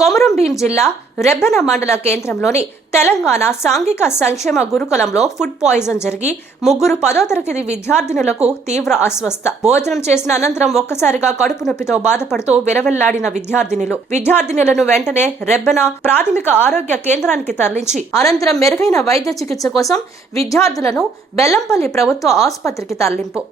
కొమరం భీం జిల్లా రెబ్బెన మండల కేంద్రంలోని తెలంగాణ సాంఘిక సంక్షేమ గురుకులంలో ఫుడ్ పాయిజన్ జరిగి ముగ్గురు పదో తరగతి విద్యార్థినులకు తీవ్ర అస్వస్థ. భోజనం చేసిన అనంతరం ఒక్కసారిగా కడుపు నొప్పితో బాధపడుతూ విలవెల్లాడిన విద్యార్థినులు. విద్యార్థినులను వెంటనే రెబ్బెన ప్రాథమిక ఆరోగ్య కేంద్రానికి తరలించి అనంతరం మెరుగైన వైద్య చికిత్స కోసం విద్యార్థులను బెల్లంపల్లి ప్రభుత్వ ఆసుపత్రికి తరలింపు.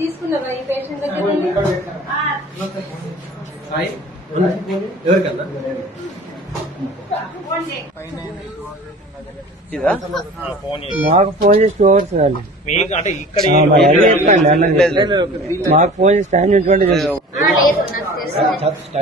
తీసుకున్నావా ఈ పేషెంట్ ఎవరికన్నా? మాకు ఫోన్ చేసి టూ అవర్స్ కాదు. మీకు ఫోన్ చేసి టైం చూసుకోండి ఆ, లేదు నాకు తెలుసు.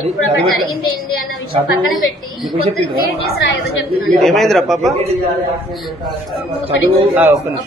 ఇప్పుడు అక్కడ జరిగింది ఏంటి అన్న విషయం పక్కన పెట్టి కొంచెం క్రియేట్ చేసి రాయదని చెప్తున్నాను. ఏమైందిరా పాప? ఒక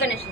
నిమిషం.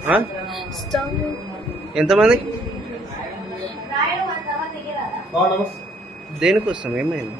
దేనికోసం? ఏమైంది?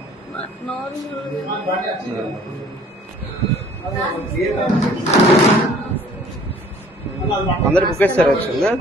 అందరు బుక్ చేస్తారు వచ్చిందా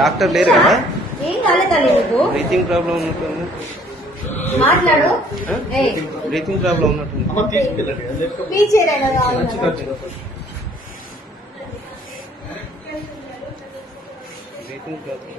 డాక్టర్ లేరు కదా? బ్రీతింగ్ ప్రాబ్లం ఉన్నట్టుంది. మాట్లాడు. బ్రీతింగ్ ప్రాబ్లం ఉన్నట్టుంది? Breathing problem.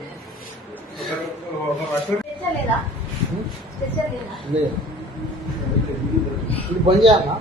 ఇది బంద్ చేయాలా?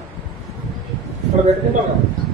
ఇక్కడ పెట్టుకుంటాం కదా